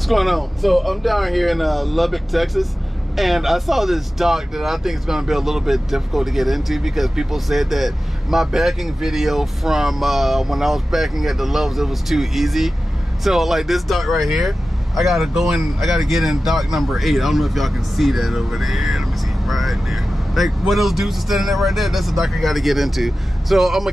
What's going on? So I'm down here in uh, Lubbock, Texas, and I saw this dock that I think is going to be a little bit difficult to get into because people said that my backing video from uh, when I was backing at the Loves, it was too easy. So like this dock right here, I gotta go in, I gotta get in dock number eight. I don't know if y'all can see that over there. Let me see, right there. Like where those dudes are standing at right there, that's the dock I gotta get into. So I'm gonna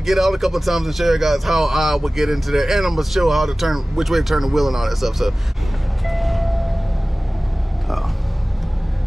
get out a couple times and show you guys how I would get into there. And I'm gonna show how to turn, which way to turn the wheel and all that stuff. So,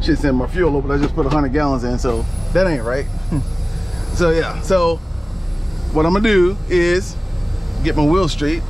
shit sent my fuel but I just put 100 gallons in, so that ain't right. so yeah, so what I'm gonna do is get my wheel straight.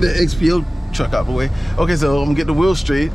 The XPO truck out the way. Okay, so I'm gonna get the wheel straight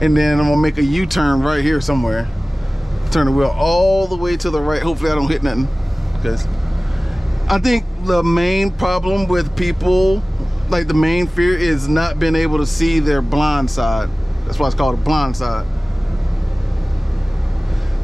and then I'm gonna make a U-turn right here somewhere. Turn the wheel all the way to the right. Hopefully I don't hit nothing because I think the main problem with people, like the main fear is not being able to see their blind side. That's why it's called a blind side.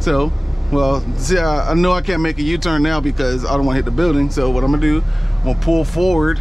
So, well, see, I, I know I can't make a U-turn now because I don't want to hit the building. So what I'm gonna do, I'm gonna pull forward,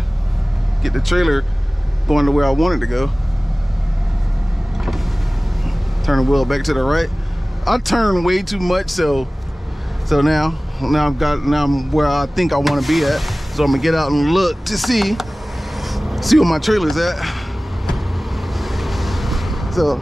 get the trailer going to where I wanted to go. Turn the wheel back to the right. I turn way too much, so so now now I've got now I'm where I think I want to be at. So I'm gonna get out and look to see see where my trailer's at. So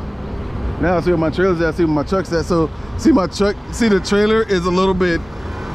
now I see where my trailer's at, see where my truck's at. So see my truck, see the trailer is a little bit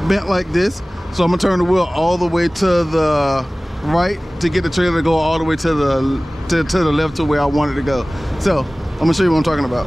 bent like this. So I'm gonna turn the wheel all the way to the right to get the trailer to go all the way to the to, to the left to where I wanted to go. So I'm gonna show you what I'm talking about.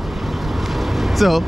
So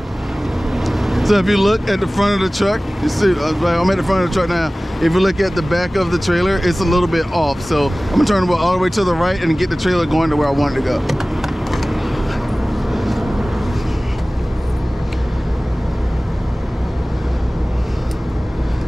so if you look at the front of the truck, you see uh, I'm at the front of the truck now. If you look at the back of the trailer, it's a little bit off. So I'm gonna turn the wheel all the way to the right and get the trailer going to where I wanted to go.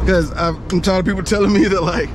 Because I'm tired of people telling me that like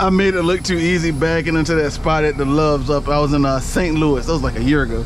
I made it look too easy backing into that spot at the Loves up. I was in uh, St. Louis. That was like a year ago.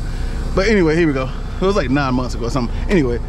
But anyway, here we go. It was like nine months ago or something. Anyway,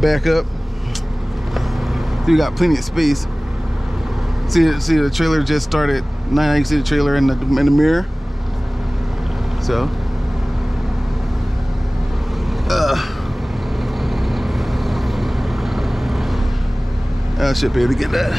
back up. You got plenty of space. See, see the trailer just started. Now you can see the trailer in the in the mirror. So, uh, I should be able to get that.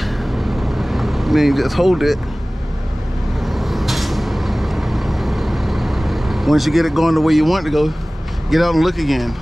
then you just hold it. Once you get it going the way you want it to go, get out and look again.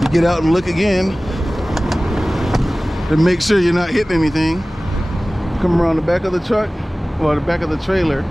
You get out and look again to make sure you're not hitting anything. Come around the back of the truck, or the back of the trailer.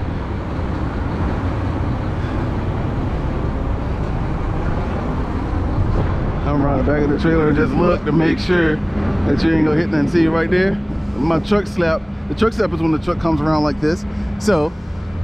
Come around the back of the trailer and just look to make sure that you ain't gonna hit nothing. See right there? My truck slap, the truck slap is when the truck comes around like this. So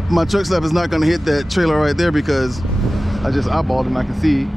my truck slap is not gonna hit that trailer right there because I just eyeballed and I can see.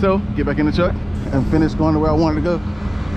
So get back in the truck and finish going to where I wanted to go.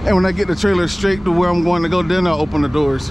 And when I get the trailer straight to where I'm going to go, then I'll open the doors.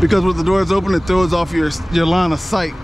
Because with the doors open, it throws off your, your line of sight.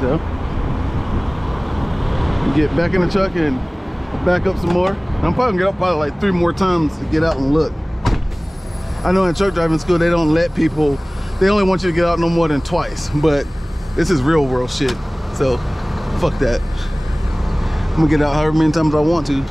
So, get back in the truck and back up some more. I'm probably gonna get up probably like three more times to get out and look. I know in truck driving school, they don't let people, they only want you to get out no more than twice, but this is real world shit. So fuck that. I'm gonna get out however many times I want to.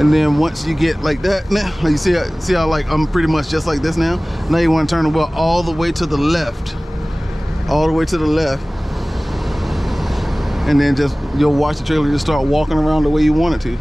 And then once you get like that now, you see, see how like I'm pretty much just like this now. Now you wanna turn the wheel all the way to the left. All the way to the left. And then just, you'll watch the trailer just start walking around the way you want it to.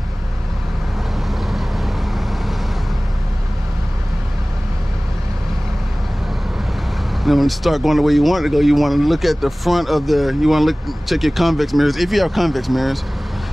And then when you start going the way you want it to go, you want to look at the front of the, you want to look, check your convex mirrors. If you have convex mirrors,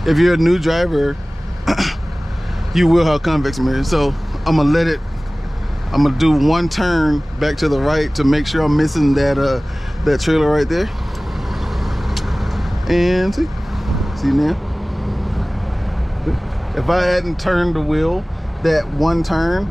if you're a new driver, you will have convex mirrors. So I'm gonna let it, I'm gonna do one turn back to the right to make sure I'm missing that uh, that trailer right there. And see, see now. If I hadn't turned the wheel that one turn,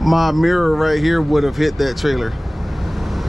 my mirror right here would have hit that trailer.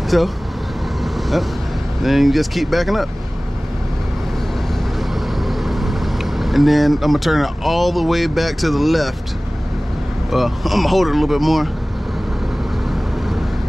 So, then you just keep backing up. and then I'm gonna turn it all the way back to the left. I'm gonna hold it a little bit more.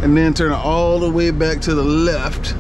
And then turn it all the way back to the left.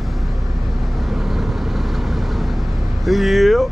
Yep.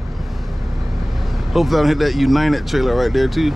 Hopefully I don't hit that United trailer right there too.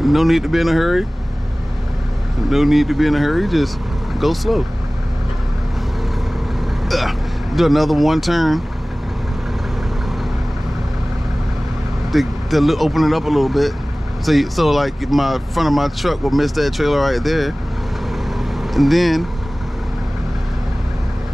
No need to be in a hurry. No need to be in a hurry. Just go slow. Ugh. Do another one turn. To, to open it up a little bit. So, so like my front of my truck will miss that trailer right there. And then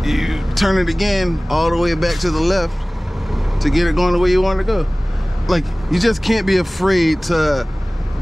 you turn it again all the way back to the left to get it going the way you want it to go. Like you just can't be afraid to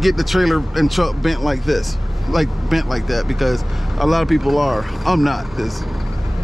get the trailer and truck bent like this like bent like that because a lot of people are i'm not because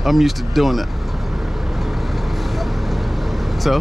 i'm used to doing it so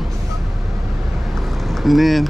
and then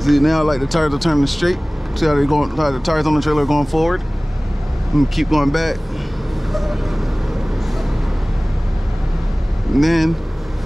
see now like the tires are turning straight see how they're going how the tires on the trailer are going forward and keep going back and then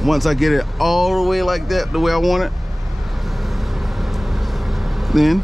once i get it all the way like that the way i want it then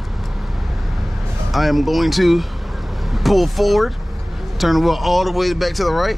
I am going to pull forward, turn the wheel all the way back to the right,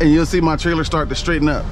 and you'll see my trailer start to straighten up.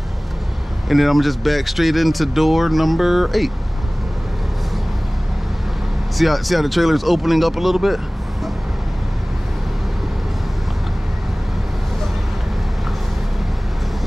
And then I'm just back straight into door number eight. See how, see how the trailer is opening up a little bit?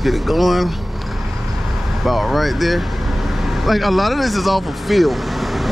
Get it going. About right there. Like a lot of this is off of feel.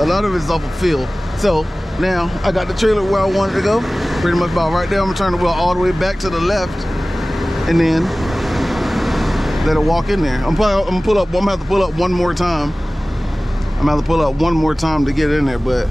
A lot of it is off of feel. So now I got the trailer where I wanted to go. Pretty much about right there. I'm gonna turn the wheel all the way back to the left and then let it walk in there. I'm probably I'm gonna pull up, I'm gonna have to pull up one more time. I'm gonna have to pull up one more time to get in there, but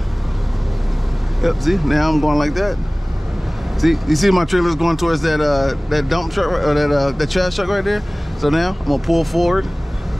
yep, see, now I'm going like that. See, you see my trailer's going towards that uh that dump truck or that uh that trash truck right there. So now I'm gonna pull forward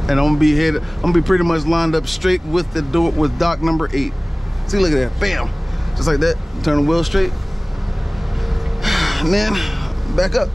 and I'm gonna be headed, I'm gonna be pretty much lined up straight with the door with dock number eight. See, look at that, bam. Just like that, turn the wheel straight. And then back up.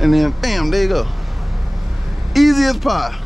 And then bam, there you go. Easy as pie.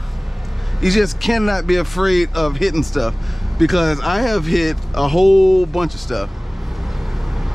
You just cannot be afraid of hitting stuff because I have hit a whole bunch of stuff.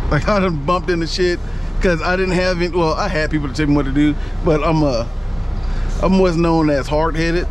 Like I done bumped into shit because I didn't have it. Well, I had people to tell me what to do, but I'm uh I'm what's known as hard-headed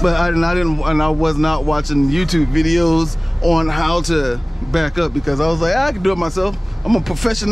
but I, and I didn't and I was not watching YouTube videos on how to back up because I was like I can do it myself I'm a professional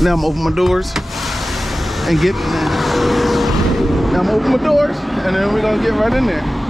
now I'm open my doors and get now I'm open my doors and then we're gonna get right in there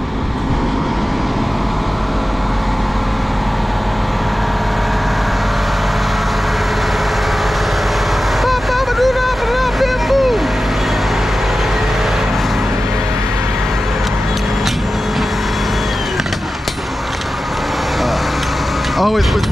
always put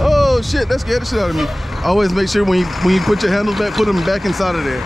oh shit that scared the shit out of me. Always make sure when you when you put your handles back put them back inside of there.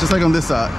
Just like on this side.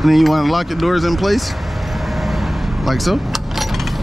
And then you want to lock your doors in place? Like so?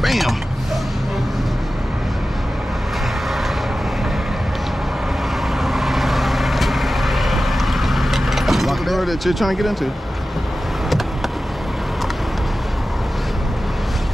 Bam! Lock the door that you're trying to get into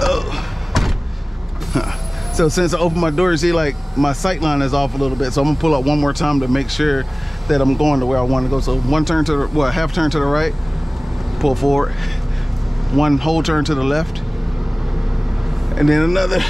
oh. So since I opened my door, see like my sight line is off a little bit. So I'm gonna pull up one more time to make sure that I'm going to where I want to go. So one turn to the, well, half turn to the right, pull forward, one whole turn to the left, and then another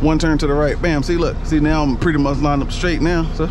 one turn to the right. Bam, see, look, see now I'm pretty much lined up straight now. So,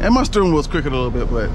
and my steering wheel's crooked a little bit, but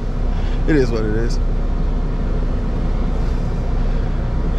it is what it is.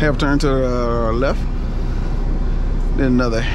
Half turn to the uh, left, then another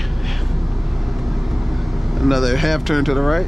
another half turn to the right.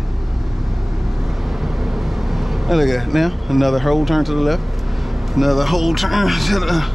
And look at it now, another whole turn to the left, another whole turn to the,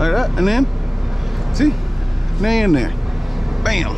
like that, and then, see, now in there, bam.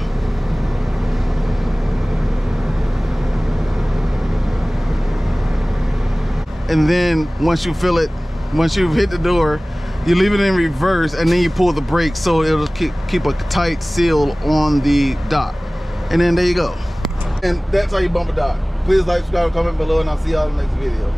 And then once you feel it, once you've hit the door, you leave it in reverse and then you pull the brake so it'll keep a tight seal on the dock. And then there you go. And that's how you bump a dock. Please like, subscribe, comment below, and I'll see y'all in the next video.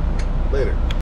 Later.